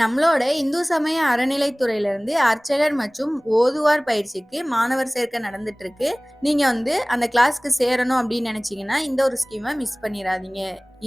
நம்மளோட இந்து சமய அறநிலைத்துறையிலிருந்து அர்ச்சகர் மற்றும் ஓதுவார் பயிற்சிக்கு மாணவர் சேர்க்கை நடந்துட்டு இருக்கு நீங்க வந்து அந்த கிளாஸ்க்கு சேரணும் அப்படின்னு நினைச்சீங்கன்னா இந்த ஒரு ஸ்கீமை மிஸ் பண்ணிடாதீங்க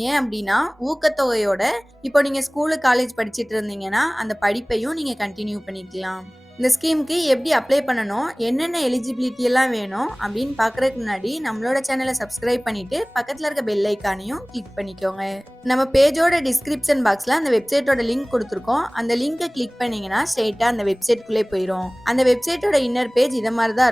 ஏன் அப்படின்னா ஊக்கத்தொகையோட இப்போ நீங்க ஸ்கூலு காலேஜ் படிச்சுட்டு இருந்தீங்கன்னா அந்த படிப்பையும் நீங்க கண்டினியூ பண்ணிக்கலாம். இந்த ஸ்கீமுக்கு எப்படி அப்ளை பண்ணணும் என்னென்ன எலிஜிபிலிட்டி எல்லாம் வேணும் அப்படின்னு பார்க்கறதுக்கு முன்னாடி நம்மளோட சேனலை சப்ஸ்கிரைப் பண்ணிட்டு பக்கத்தில் இருக்க பெல் ஐக்கானையும் கிளிக் பண்ணிக்கோங்க. நம்ம பேஜோட டிஸ்கிரிப்ஷன் பாக்ஸில் அந்த வெப்சைட்டோட லிங்க் கொடுத்துருக்கோம். அந்த லிங்கை கிளிக் பண்ணீங்கன்னா ஸ்ட்ரெயிட்டாக அந்த வெப்சைட்குள்ளே போயிடும் அந்த வெப்சைட்டோட இன்னர் பேஜ் இதை மாதிரி தான்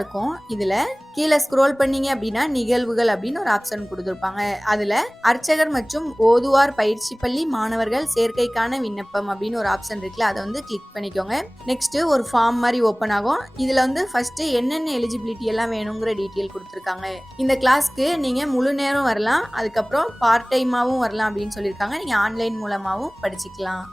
இருக்கும். இதில் கீழே ஸ்க்ரோல் பண்ணீங்க அப்படின்னா நிகழ்வுகள் அப்படின்னு ஒரு ஆப்ஷன் கொடுத்துருப்பாங்க. அதில் அர்ச்சகர் மற்றும் ஓதுவார் பயிற்சி பள்ளி மாணவர்கள் சேர்க்கைக்கான விண்ணப்பம் அப்படின்னு ஒரு ஆப்ஷன் இருக்குல்ல அதை வந்து கிளிக் பண்ணிக்கோங்க. நெக்ஸ்ட் ஒரு ஃபார்ம் மாதிரி ஓப்பன் ஆகும். இதில் வந்து ஃபர்ஸ்ட் என்னென்ன எலிஜிபிலிட்டி எல்லாம் வேணுங்கிற டீட்டெயில் கொடுத்துருக்காங்க. இந்த கிளாஸ்க்கு நீங்கள் முழு நேரம் வரலாம். அதுக்கப்புறம் பார்ட் டைமாகவும் வரலாம் அப்படின்னு சொல்லியிருக்காங்க. நீங்கள் ஆன்லைன் மூலமாகவும் படிச்சுக்கலாம்.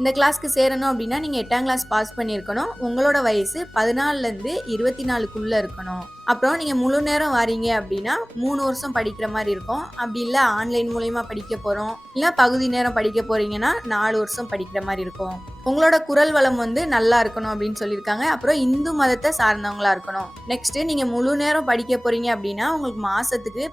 இந்த கிளாஸ்க்கு சேரணும் அப்படின்னா நீங்கள் எட்டாம் கிளாஸ் பாஸ் பண்ணியிருக்கணும். உங்களோட வயசு பதினாலுலேருந்து இருபத்தி நாலுக்குள்ளே இருக்கணும். அப்புறம் நீங்கள் முழு நேரம் வரீங்க அப்படின்னா மூணு வருஷம் படிக்கிற மாதிரி இருக்கும். அப்படி இல்லை ஆன்லைன் மூலயமா படிக்க போகிறோம் இல்லை பகுதி நேரம் படிக்க போகிறீங்கன்னா நாலு வருஷம் படிக்கிற மாதிரி இருக்கும். உங்களோட குரல் வளம் வந்து நல்லா இருக்கணும் அப்படின்னு சொல்லியிருக்காங்க. அப்புறம் இந்து மதத்தை சார்ந்தவங்களா இருக்கணும். நெக்ஸ்ட் நீங்க முழு நேரம் படிக்க போறீங்க அப்படின்னா உங்களுக்கு மாசத்துக்கு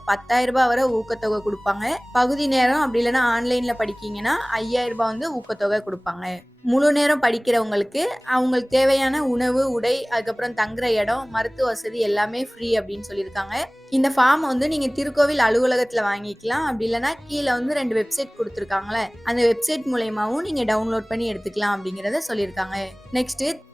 பத்தாயிரம் ரூபாய் வரை ஊக்கத்தொகை கொடுப்பாங்க. பகுதி நேரம் அப்படி இல்லைன்னா ஆன்லைன்ல படிக்கீங்கன்னா ஐயாயிரம் ரூபாய் வந்து ஊக்கத்தொகை கொடுப்பாங்க. முழு நேரம் படிக்கிறவங்களுக்கு அவங்களுக்கு தேவையான உணவு உடை அதுக்கப்புறம் தங்குற இடம் மருத்துவ வசதி எல்லாமே ஃப்ரீ அப்படின்னு சொல்லியிருக்காங்க. இந்த ஃபார்ம் வந்து நீங்கள் திருக்கோவில் அலுவலகத்தில் வாங்கிக்கலாம். அப்படி இல்லைன்னா கீழே வந்து ரெண்டு வெப்சைட் கொடுத்துருக்காங்களே அந்த வெப்சைட் மூலயமாவும் நீங்கள் டவுன்லோட் பண்ணி எடுத்துக்கலாம் அப்படிங்கிறத சொல்லியிருக்காங்க. நெக்ஸ்ட்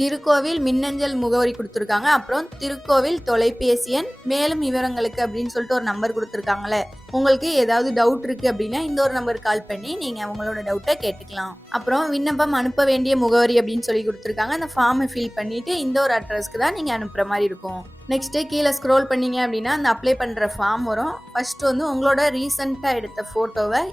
திருக்கோவில் மின்னஞ்சல் முகவரி கொடுத்துருக்காங்க. அப்புறம் திருக்கோவில் தொலைபேசி எண் மேலும் விவரங்களுக்கு அப்படின்னு சொல்லிட்டு ஒரு நம்பர் கொடுத்துருக்காங்களே உங்களுக்கு ஏதாவது டவுட் இருக்கு அப்படின்னா இந்த ஒரு நம்பர் கால் பண்ணி நீங்க உங்களோட டவுட்டை கேட்டுக்கலாம். அப்புறம் விண்ணப்பம் அனுப்ப வேண்டிய முகவரி அப்படின்னு சொல்லி கொடுத்துருக்காங்க. அந்த ஃபார்மை ஃபில் பண்ணிட்டு இந்த ஒரு அட்ரஸ்க்கு தான் நீங்க அனுப்புற மாதிரி இருக்கும். நெக்ஸ்ட்டு கீழே ஸ்க்ரோல் பண்ணீங்க அப்படின்னா அந்த அப்ளை பண்ணுற ஃபார்ம் வரும். ஃபர்ஸ்ட் வந்து உங்களோட ரீசெண்டாக எடுத்த ஃபோட்டோவை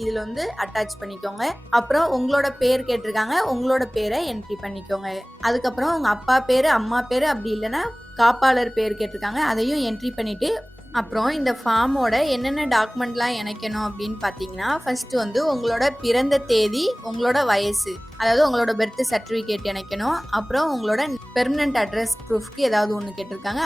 இதில் வந்து அட்டாச் பண்ணிக்கோங்க. அப்புறம் உங்களோட பேர் கேட்டிருக்காங்க உங்களோட பேரை என்ட்ரி பண்ணிக்கோங்க. அதுக்கப்புறம் உங்கள் அப்பா பேர் அம்மா பேர் அப்படி இல்லைன்னா காப்பாளர் பேர் கேட்டிருக்காங்க அதையும் என்ட்ரி பண்ணிவிட்டு அப்புறம் இந்த ஃபார்மோட என்னென்ன டாக்குமெண்ட்லாம் இணைக்கணும் அப்படின்னு பார்த்தீங்கன்னா ஃபஸ்ட்டு வந்து உங்களோட பிறந்த தேதி உங்களோட வயசு அதாவது உங்களோட பர்த் சர்டிஃபிகேட் இணைக்கணும். அப்புறம் உங்களோட பெர்மனன்ட் அட்ரஸ் ப்ரூஃப்க்கு ஏதாவது ஒன்று கேட்டிருக்காங்க.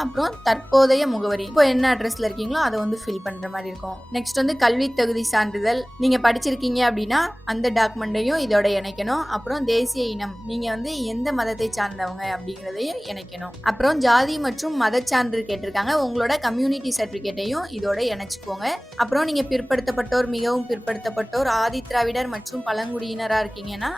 அப்புறம் தற்போதைய முகவரி. இப்போ என்ன அட்ரஸ்ல இருக்கீங்களோ அதை வந்து ஃபில் பண்ற மாதிரி இருக்கும். நெக்ஸ்ட் வந்து கல்வி தகுதி சான்றிதழ். நீங்க படிச்சிருக்கீங்க அப்படின்னா அந்த டாக்குமெண்ட்டையும் இதோட இணைக்கணும். அப்புறம் தேசிய இனம். நீங்க வந்து எந்த மதத்தை சார்ந்தவங்க அப்படிங்கிறதையும் இணைக்கணும். அப்புறம் ஜாதி மற்றும் மத சான்று கேட்டிருக்காங்க. உங்களோட கம்யூனிட்டி சர்டிஃபிகேட்டையும் இதோட இணைச்சுக்கோங்க. அப்புறம் நீங்க பிற்படுத்தப்பட்டோர் மிகவும் பிற்படுத்தப்பட்டோர் ஆதி திராவிடர் மற்றும் பழங்குடியினரா இருக்கீங்கன்னா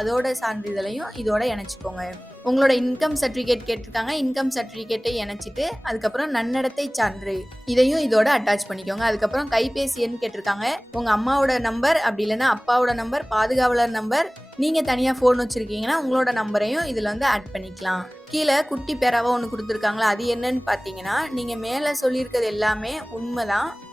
அதோட சான்றிதழையும் இதோட இணைச்சுக்கோங்க. உங்களோட இன்கம் சர்டிஃபிகேட் கேட்டிருக்காங்க. இன்கம் சர்டிஃபிகேட்டை இணைச்சிட்டு அதுக்கப்புறம் நன்னடத்தை சான்று. இதையும் இதோட அட்டாச் பண்ணிக்கோங்க. அதுக்கப்புறம் கைபேசி எண் கேட்டிருக்காங்க. உங்க அம்மாவோட நம்பர் அப்படி இல்லைன்னா அப்பாவோட நம்பர் பாதுகாவலர் நம்பர் நீங்கள் தனியாக ஃபோன் வச்சுருக்கீங்கன்னா உங்களோட நம்பரையும் இதில் வந்து ஆட் பண்ணிக்கலாம். கீழே குட்டி பேராவாக ஒன்று கொடுத்துருக்காங்களா அது என்னன்னு பார்த்தீங்கன்னா நீங்கள் மேலே சொல்லியிருக்கிறது எல்லாமே உண்மை தான்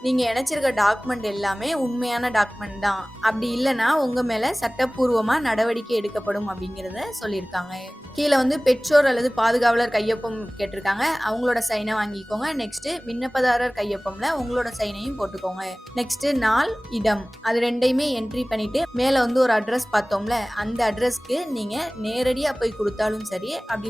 நீங்கள் இணைச்சிருக்க டாக்குமெண்ட் எல்லாமே உண்மையான டாக்குமெண்ட் தான். அப்படி இல்லைன்னா உங்கள் மேலே சட்டப்பூர்வமாக நடவடிக்கை எடுக்கப்படும் அப்படிங்கிறத சொல்லியிருக்காங்க. கீழே வந்து பெற்றோர் அல்லது பாதுகாவலர் கையொப்பம் கேட்டிருக்காங்க. அவங்களோட சைனை வாங்கிக்கோங்க. நெக்ஸ்ட் விண்ணப்பதாரர் கையொப்பம்ல உங்களோட சைனையும் போட்டுக்கோங்க. நெக்ஸ்ட் நாள் இடம். அது ரெண்டையுமே என்ட்ரி பண்ணிட்டு மேலே வந்து ஒரு அட்ரஸ் பார்த்தோம்ல அந்த அட்ரஸ்க்கு நீங்கள் நேரடியாக போய் கொடுத்தாலும் சரி அப்படி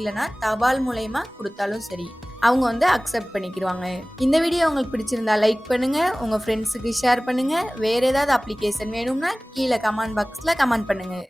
இல்லைன்னா தபால் மூலயமா கொடுத்தாலும் சரி அவங்க வந்து அக்செப்ட் பண்ணிக்கிடுவாங்க இந்த வீடியோ உங்களுக்கு பிடிச்சிருந்தா லைக் பண்ணுங்கள் உங்கள் ஃப்ரெண்ட்ஸுக்கு ஷேர் பண்ணுங்கள் வேறு ஏதாவது அப்ளிகேஷன் வேணும்னா கீழே கமெண்ட் பாக்ஸில் கமெண்ட் பண்ணுங்கள்